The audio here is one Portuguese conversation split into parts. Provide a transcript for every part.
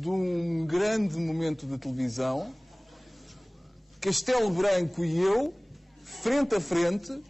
de um grande momento de televisão. Castelo Branco e eu, frente a frente,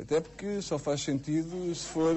até porque só faz sentido se for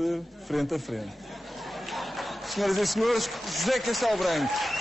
frente a frente. Senhoras e senhores, José Castelo Branco.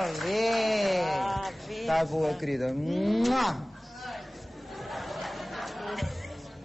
Ah, vi. Tá boa, querida.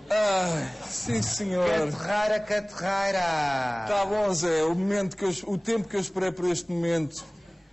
Ai, sim senhor. Caterreira, caterreira! Tá bom, Zé. O, momento que eu, o tempo que eu esperei por este momento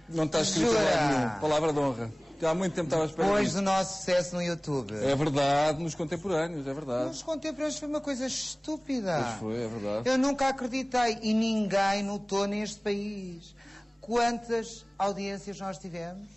não está escrito Jura? nenhum. Palavra de honra. Já há muito tempo estava a esperar Depois do nosso sucesso no YouTube. É verdade, nos contemporâneos, é verdade. Os contemporâneos foi uma coisa estúpida. Pois foi, é verdade. Eu nunca acreditei e ninguém notou neste país. Quantas audiências nós tivemos?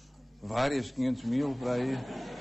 Várias, 500 mil, por aí.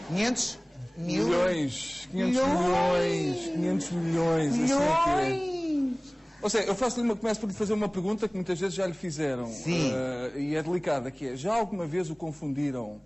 500? Mil? Milhões, 500 Milhões. milhões, 500 milhões, assim é que é. Milhões! Ou seja, eu faço-lhe uma, começo por lhe fazer uma pergunta que muitas vezes já lhe fizeram. Sim. eh, e é delicada, que é, já alguma vez o confundiram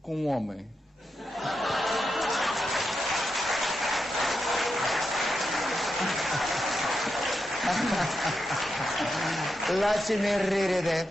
com um homem? Lasci-me rir de...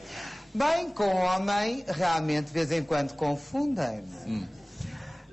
Bem, com homem, realmente, de vez em quando, confundem-me.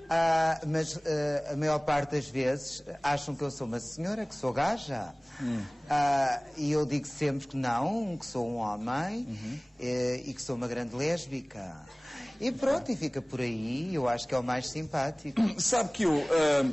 Ah, mas ah, a maior parte das vezes acham que eu sou uma senhora, que sou gaja. Ah, e eu digo sempre que não, que sou um homem eh, e que sou uma grande lésbica. E pronto, e fica por aí, eu acho que é o mais simpático. Sabe que eu, eh,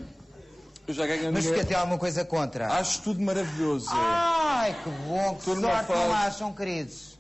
eu já ganhei Mas fica tem alguma coisa contra? Acho tudo maravilhoso. Zé. Ai, que bom, que numa sorte não acham, queridos.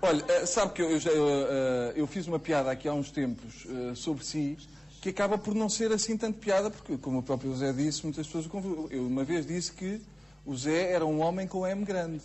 Olha, eh, sabe que eu, já, eu, eh, eu fiz uma piada aqui há uns tempos eh, sobre si que acaba por não ser assim tanto piada, porque, como o próprio Zé disse, muitas pessoas o confundem. Eu uma vez disse que o Zé era um homem com M grande.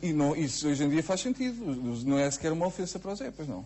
E não, isso hoje em dia faz sentido. Não é sequer uma ofensa para o Zé, pois não.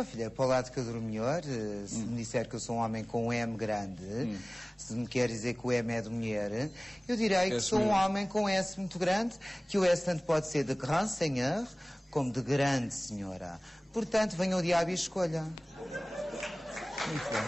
Oh, filha, para o lado que eu durmo melhor, eh, se me disser que eu sou um homem com um M grande, se me quer dizer que o M é de mulher, eu direi que S sou um homem com S muito grande, que o S tanto pode ser de grand seigneur como de grande senhora. Portanto, venha o diabo e escolha. Muito bem.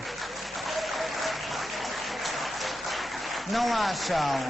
Não acham?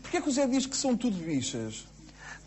Porquê é que o Zé diz que são tudo bichas?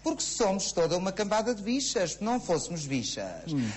Porque somos toda uma cambada de bichas. Se não fôssemos bichas,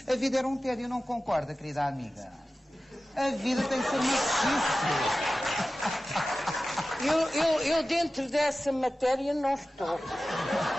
a vida era um tédio, não concorda, querida amiga? A vida tem que ser maciço. Eu, eu, eu dentro dessa matéria não estou.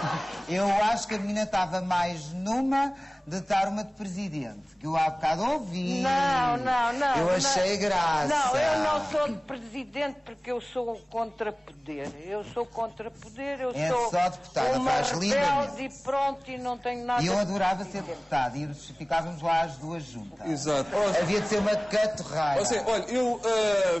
Eu acho que a menina estava mais numa de estar uma de presidente, que eu há bocado ouvi. Não, não, não. Eu não. achei graça. Não, eu não sou de presidente porque eu sou contra poder. Eu sou contra poder, eu É sou só deputada, uma faz rebelde e pronto, e não tenho nada... E eu de adorava ser deputada e ficávamos lá as duas juntas. Exato. Havia de ser uma catorraia. ó, Zé, olha, eu eh,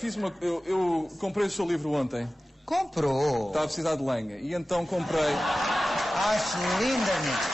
fiz uma. Eu, eu comprei o seu livro ontem. Comprou. Estava a precisar de lenha. E então comprei. Acho lindamente.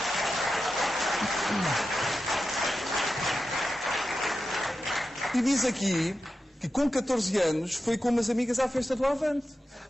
E diz aqui que com 14 anos foi com umas amigas à festa do Avante.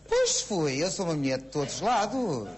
Pois fui, eu sou uma mulher de todos os lados.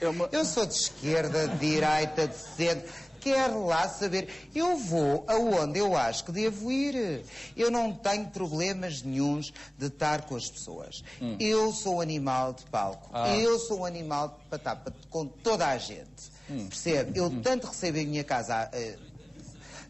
É uma- Eu sou de esquerda, de direita, de centro. Quero lá saber. Eu vou aonde eu acho que devo ir. Eu não tenho problemas nenhuns de estar com as pessoas. Eu sou um animal de palco. Ah. Eu sou um animal para estar pa- com toda a gente. Percebe? Eu tanto recebo em minha casa. eh,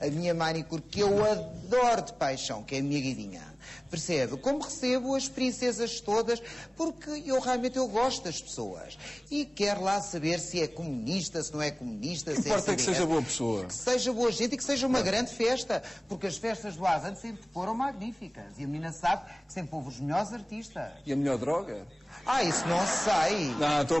a minha manicure, que eu adoro de paixão, que é a minha guidinha. Percebe? Como recebo as princesas todas, porque eu realmente eu gosto das pessoas. E quero lá saber se é comunista, se não é comunista, se importa é é que seja boa pessoa. Que seja boa gente e que seja uma grande festa. Porque as festas do Azan sempre foram magníficas. E a menina sabe que sempre houve os melhores artistas. E a melhor droga? Ah, isso não sei. Não, estou a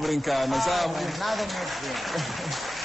brincar, mas ah, há. mas nada dizer.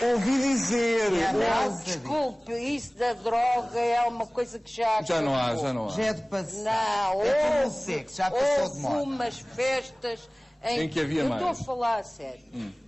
Ouvi dizer. É, Não, Nossa, desculpe, isso da droga é uma coisa que já. Já não há, já não há. Já é do passado. Não, É houve, sexo, já passou houve de moda. umas festas em, Em que havia eu mais. estou a falar a sério,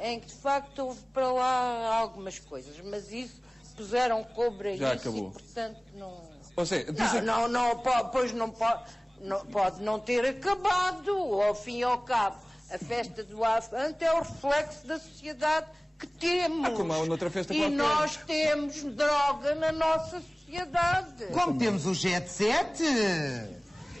em que de facto houve para lá algumas coisas, mas isso puseram cobre a Já isso acabou. e portanto não. Ou seja, diz Não, não, não, po- pois não pode, não pode não ter acabado, ao fim e ao cabo. A festa do Avante é o reflexo da sociedade que temos. Ah, como há noutra festa e qualquer. nós temos droga na nossa sociedade. Como temos o Jet Set,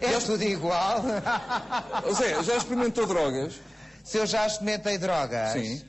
é tudo igual. Ou seja, já experimentou drogas? Se eu já experimentei drogas. Sim.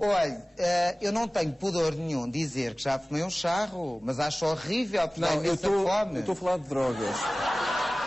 Olha, eh, eu não tenho pudor nenhum dizer que já fumei um charro, mas acho horrível porque Não, eu estou a falar de drogas.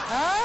Ah!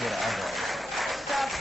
Está a falar de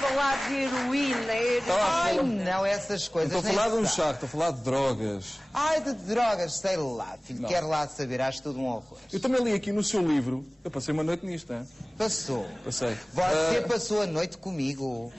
heroína, Ai, heroína. não, essas coisas. estou a falar de um charro, estou a falar de drogas. Ai, de drogas, sei lá, filho. Não. Quero lá saber, acho tudo um horror. Eu também li aqui no seu livro, eu passei uma noite nisto, hein? Passou. Passei. Você Ah, passou a noite comigo.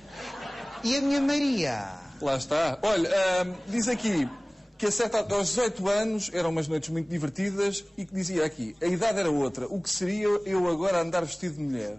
E a minha Maria? Lá está. Olha, ahm, diz aqui que a certa, aos 18 anos eram umas noites muito divertidas e que dizia aqui, a idade era outra. O que seria eu agora andar vestido de mulher?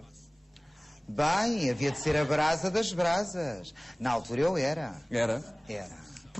Bem, havia de ser a brasa das brasas. Na altura eu era. Era? Era.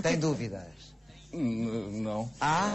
Tem dúvidas? N- não. Ah,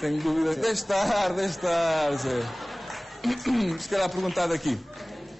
Tenho dúvidas. Deixe estar, deixe estar, Zé. Se calhar perguntado aqui.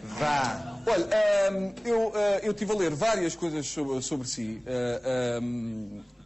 vá. Olha, ahm, eu, ah, eu estive a ler várias coisas sobre, sobre si.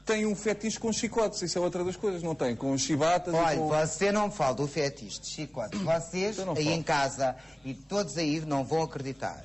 Tem um fetiche com chicotes, isso é outra das coisas, não tem? Com chibatas e Olha, com... você não fala do fetiche de chicote. Vocês Eu não aí falo. em casa e todos aí não vão acreditar.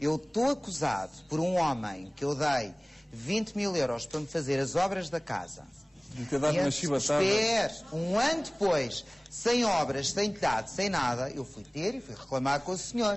Eu estou acusado por um homem que eu dei 20 mil euros para me fazer as obras da casa. De ter dado E uma chibatada. Espere, um ano depois, sem obras, sem telhado, sem nada, eu fui ter e fui reclamar com o senhor.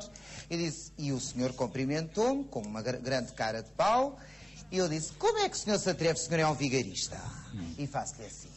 Eu disse, e o senhor cumprimentou-me com uma gra- grande cara de pau. E eu disse, como é que o senhor se atreve, o senhor é um vigarista? E faço-lhe assim.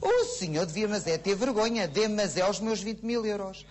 O senhor devia, mas é ter vergonha, dê-me, mas é os meus 20 mil euros.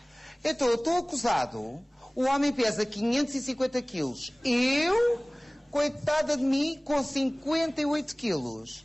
Então, eu estou acusado, o homem pesa 550 quilos. Eu, coitada de mim, com 58 quilos.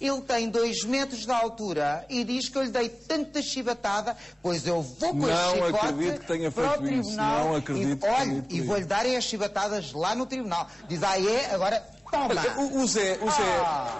Ele tem dois metros de altura e diz que eu lhe dei tanta chibatada, pois eu vou com Não esse chicote que tenha para o feito isso. tribunal. Não acredito e, olha, e vou-lhe dar as chibatadas lá no tribunal. Diz, ah é, agora toma. O, o Zé, o Zé, Ah,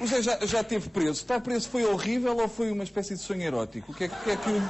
o Zé já, já teve preso. Estar preso foi horrível ou foi uma espécie de sonho erótico? O que é, que- o que, é que...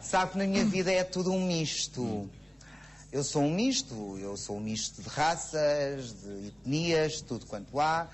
sabe que na minha vida é tudo um misto. Eu sou um misto, eu sou um misto de raças, de etnias, tudo quanto há.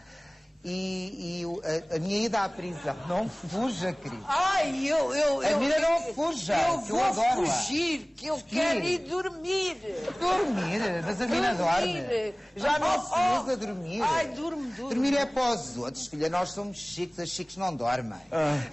E, e a, a minha ida à prisão. Não fuja, querido. Ai, eu, eu, A eu, vida não fuja, Eu que eu vou adoro-a. fugir, que eu quero ir dormir. Dormir, mas a mina dorme. Já não Oh, se oh. usa dormir. Ai, durmo, durmo. Dormir é para os outros, filha. Nós somos chiques, as chiques não dormem.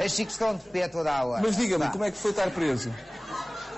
As chiques estão de pé toda a hora. Ah. Mas diga-me, como é que foi estar preso?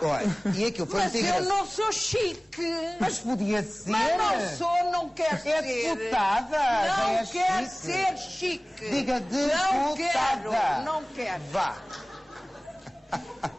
Olha, e aquilo foi Mas muito eu engraçado. não sou chique. Mas podia ser. Mas não sou, não quero É ser. deputada, já Não é quero chique. ser chique. Diga Não quero, deputada. não quero. Vá.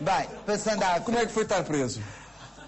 Bem, passando à... Como é que foi estar preso?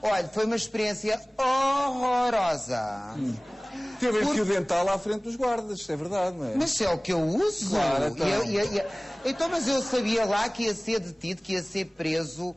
Olha, foi uma experiência horrorosa. Teve Por- fio dental à frente dos guardas, é verdade, não é? Mas é o que eu uso. Claro, então. Eu- eu- eu- então, mas eu sabia lá que ia ser detido, que ia ser preso,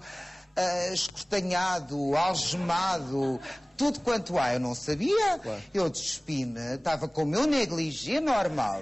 ah, escortanhado, algemado, tudo quanto há. Eu não sabia. Claro. Eu despi-me, estava com o meu negligê normal,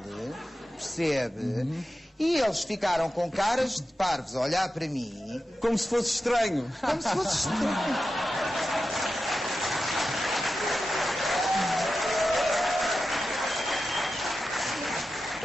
percebe? Uhum. E eles ficaram com caras de parvos a olhar para mim, Como se fosse estranho. como se fosse estranho.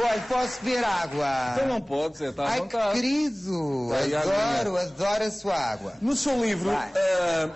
Olha, posso beber água? Então não pode, Zé, está à Ai, que vontade. querido! Vai, Adoro, água. adoro a sua água. No seu livro, ah,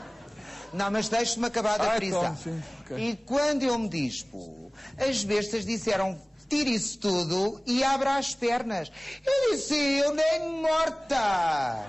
Não, mas deixe-me acabar da Ah, prisão. então, sim, ok. E quando eu me dispo, as bestas disseram tire isso tudo e abra as pernas. Eu disse, eu nem morta.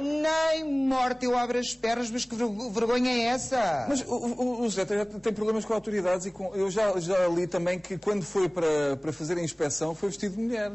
Nem morta eu abro as pernas, mas que ver- vergonha é essa? Mas o, o, o José tem, tem problemas com autoridades e com, eu já, já li também que quando foi para, para fazer a inspeção foi vestido de mulher.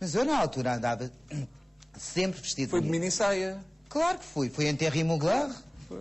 Mas eu na altura andava sempre vestido Foi de mulher. mini saia. Claro que fui. Fui em Terry Mugler. Foi.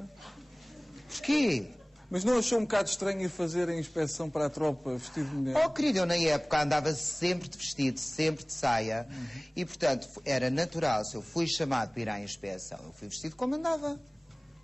Porquê? Mas não achou um bocado estranho ir fazer a inspeção para a tropa vestido de mulher? Oh, querido, eu na época andava sempre de vestido, sempre de saia. E, portanto, era natural, se eu fui chamado para ir à inspeção, eu fui vestido como andava.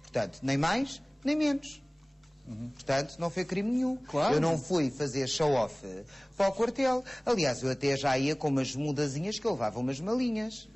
Portanto, nem mais, nem menos. Portanto, não foi crime nenhum. Claro. Eu não fui fazer show-off para o quartel. Aliás, eu até já ia com umas mudazinhas que eu levava umas malinhas.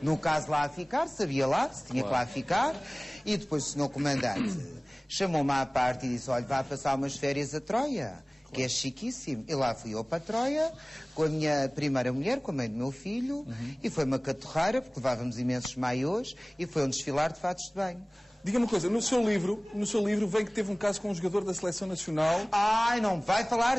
No caso lá a ficar, sabia lá, se tinha que lá ficar. E depois o senhor comandante chamou-me à parte e disse, olha, vá passar umas férias a Troia, que é chiquíssimo. E lá fui eu para Troia, com a minha primeira mulher, com a mãe do meu filho, e foi uma catorreira, porque levávamos imensos maiôs, e foi um desfilar de fatos de banho. Diga-me uma coisa, no seu livro, no seu livro vem que teve um caso com um jogador da Seleção Nacional. Ai, não vai falar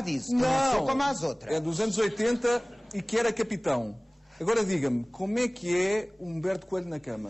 disso, eu não sou como as outras. É dos anos 80 e que era capitão. Agora diga-me, como é que é o Humberto Coelho na cama?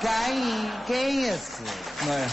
Quem? Quem é esse? Não é?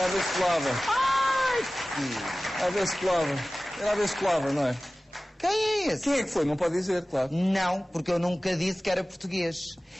A ver se colava. Era a ver se colava. Era a ver se colava, não é? Quem é esse? Quem é que foi? Não pode dizer, claro. Não, porque eu nunca disse que era português.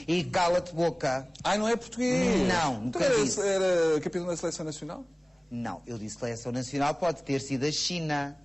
E cala-te boca. Ai, não é português. Não, nunca Então era, disse. era capitão da Seleção Nacional? Não, eu disse seleção nacional, pode ter sido a China.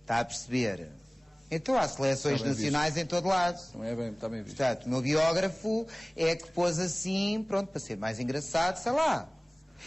Está a perceber? Então há seleções nacionais em todo lado. Não é bem, está bem visto. Portanto, o meu biógrafo é que pôs assim, pronto, para ser mais engraçado, sei lá.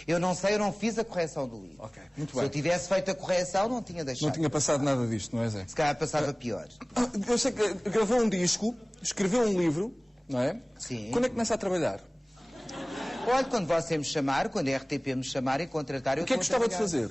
Eu não sei, eu não fiz a correção do livro. Ok, muito Se bem. eu tivesse feito a correção, não tinha deixado. Não tinha passado nada disto, não é, Zé? Se calhar passava pior. Ah, Eu sei que gravou um disco, escreveu um livro, não é? Sim. Quando é que começa a trabalhar? Olha, quando você me chamar, quando a RTP me chamar e contratar, eu O que é que gostava de fazer?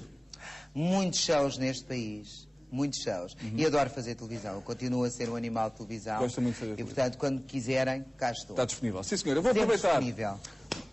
Muitos shows neste país. Muitos shows. E adoro fazer televisão. Eu continuo a ser um animal de televisão. Uhum. Gosta muito de fazer E, portanto, quando quiserem, cá estou. Está disponível. Sim, senhor. Eu vou Sempre aproveitar. disponível.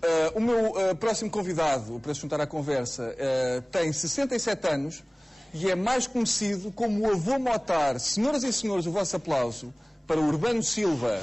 Ah, o meu ah, próximo convidado, para se juntar à conversa, ah, tem 67 anos e é mais conhecido como o avô Motar. Senhoras e senhores, o vosso aplauso para Urbano Silva.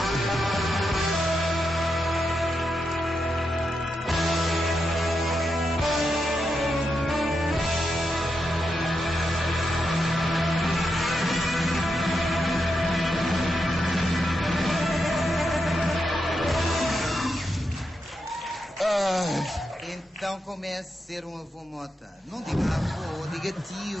Comece a ser um avô mota. Não diga avô, diga tio.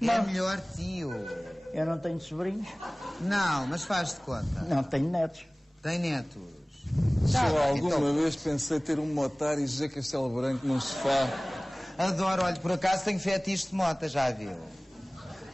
É Não. melhor tio. Eu não tenho sobrinhos, Não, mas faz de conta. não tenho netos. Tem netos. Se Tá eu bem, alguma então. vez pensei ter um Motar e José Castelo Branco num sofá. Adoro, olha, por acaso tenho fetiche de mota, já viu?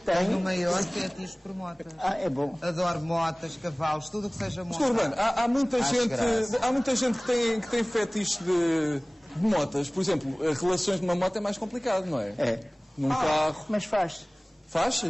Tenho o Tenho. maior fetiche por motas. Ah, é bom. Adoro motas, cavalos, tudo o que seja mota. Sr. Urbano, há, há muita Acho gente, graça. há muita gente que tem, que tem fetiche de, de motas. Por exemplo, as relações numa moto é mais complicado, não é? É. Num carro. Mas faz. Faz?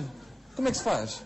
Como é que se faz?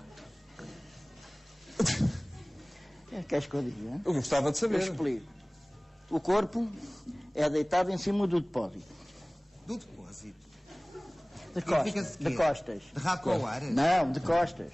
É, queres que eu diga? hein? Eu gostava de Eu saber. explico. O corpo é deitado em cima do depósito. Do depósito. De costas. De costas. De rabo ao ar? Não, de costas.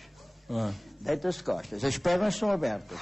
Ah. Deita-se de costas. As pernas são abertas.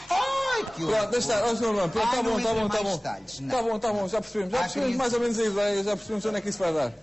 Ai, que Pronto, deixa estar. Pronto, está não bom, está entra bom, está mais bom. Está bom, está bom, já percebemos. Já percebemos mais ou menos a ideia, já percebemos onde é que isso vai dar.